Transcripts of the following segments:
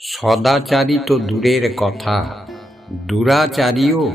সদাচারী তো দূরের কথা। দুরাচারীও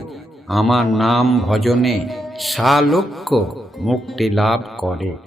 আমার নাম ভজনে সালোক্য মুক্তি লাভ করে।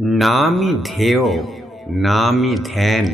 নামই ধেয় নামই ধ্যান,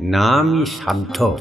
নামই সাধ্য,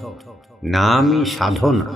নামই সাধনা,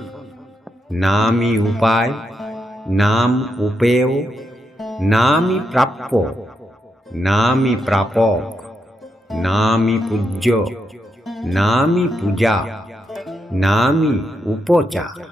নামই উপায়, নাম উপেয়, নামই প্রাপ্য, নামই প্রাপক, নামই পূজ্য। নামই পূজা নামই উপচার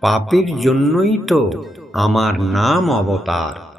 পাপের জন্যই তো আমার নাম অবতার।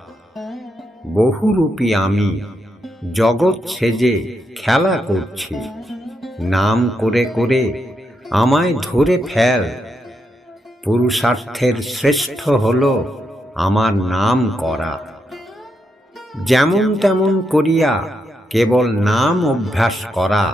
বহুরূপী আমি জগৎ সেজে খেলা করছি। নাম করে করে আমায় ধরে ফেল। পুরুষার্থের শ্রেষ্ঠ হল আমার নাম করা। যেমন তেমন করিয়া কেবল নাম অভ্যাস করা,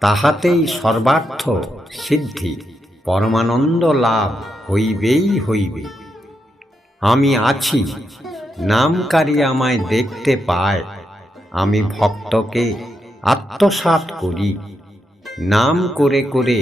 তাহাতেই সর্বার্থ সিদ্ধি, পরমানন্দ লাভ হইবেই হইবে। আমি আছি, নামকারী আমায় দেখতে পায়, আমি ভক্তকে আত্মসাৎ করি। নাম করে করে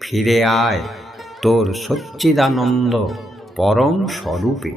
ফিরে আয় তোর সচ্চিদানন্দ পরম স্বরূপে।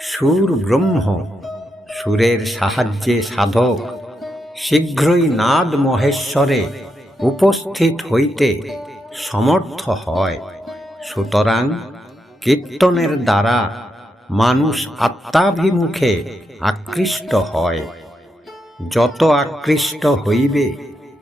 সুর ব্রহ্ম সুরের সাহায্যে সাধক, শীঘ্রই নাদ মহেশ্বরে উপস্থিত হইতে সমর্থ হয়। সুতরাং কীর্তনের দ্বারা মানুষ আত্মাভিমুখে আকৃষ্ট হয়। যত আকৃষ্ট হইবে,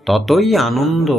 ততই আনন্দ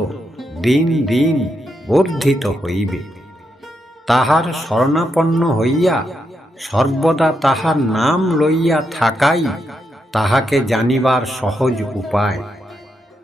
দিন দিন বর্ধিত হইবে। তাহার শরণাপন্ন হইয়া সর্বদা তাহার নাম লইয়া থাকাই তাহাকে জানিবার সহজ উপায়।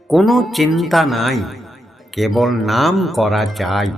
কোনো চিন্তা নাই, কেবল নাম করা চাই।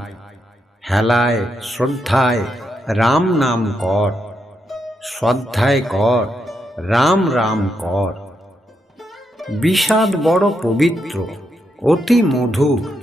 হেলায়, শ্রদ্ধায়, রাম নাম কর। শ্রদ্ধায় কর, রাম রাম কর। বিষাদ বড় পবিত্র, অতি মধুর।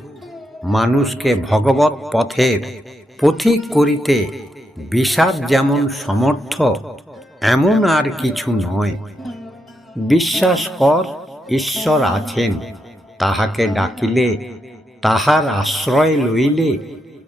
মানুষকে ভগবত পথের পথিক করিতে বিষাদ যেমন সমর্থ, এমন আর কিছু নয়। বিশ্বাস কর, ঈশ্বর আছেন। তাহাকে ডাকিলে, তাহার আশ্রয় লইলে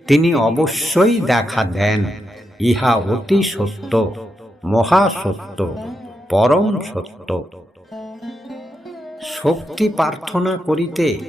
তিনি অবশ্যই দেখা দেন। ইহা অতি সত্য মহাসত্য পরম সত্য। শক্তি প্রার্থনা করিতে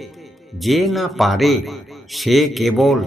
যে না পারে, সে কেবল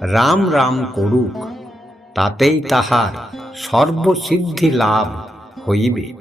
রাম রাম করুক। তাতেই তাহার সর্বসিদ্ধি লাভ হইবে।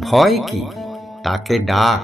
ভয় কি? তাকে ডাক,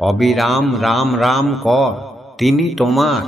অবিরাম, রাম রাম কর, তিনি তোমার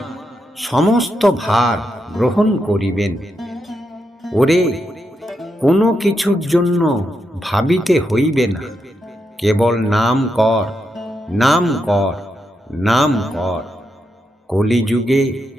সমস্ত ভার গ্রহণ করিবেন। ওরে, কোনো কিছুর জন্য ভাবিতে হইবে না। কেবল নাম কর নাম কর নাম কর। কলিযুগে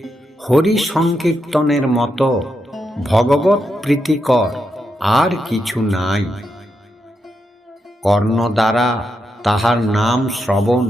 হরি সংকীর্তনের মতো ভগবত প্রীতিকর, আর কিছু নাই। কর্ণ দ্বারা তাহার নাম শ্রবণ,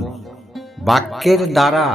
বাক্যের দ্বারা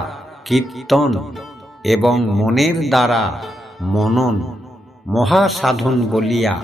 কীর্তন, এবং মনের দ্বারা মনন মহাসাধন বলিয়া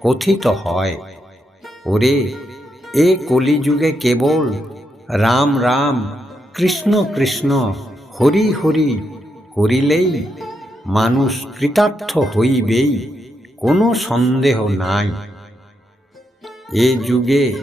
কথিত হয়। ওরে, এ কলিযুগে কেবল রাম রাম, কৃষ্ণ কৃষ্ণ, হরি হরি করিলেই মানুষ কৃতার্থ হইবেই, কোনো সন্দেহ নাই। এ যুগে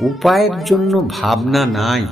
উপায়ের জন্য ভাবনা নাই,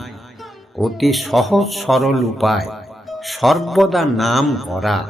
অতি সহজ সরল উপায়, সর্বদা নাম করা।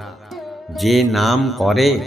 যে নাম করে,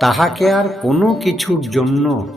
তাহাকে আর কোনো কিছুর জন্য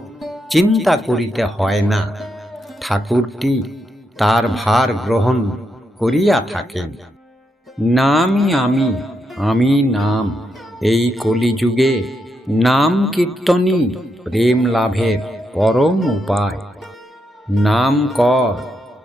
চিন্তা করিতে হয় না। ঠাকুরটি তার ভার গ্রহণ করিয়া থাকেন। নামই আমি আমি নাম। এই কলিযুগে নাম কীর্তনই প্রেম লাভের পরম উপায়। নাম কর,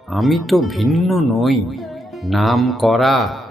আমি তো ভিন্ন নই। নাম করা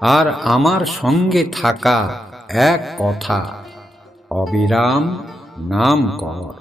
আর আমার সঙ্গে থাকা এক কথা। অবিরাম নাম কর।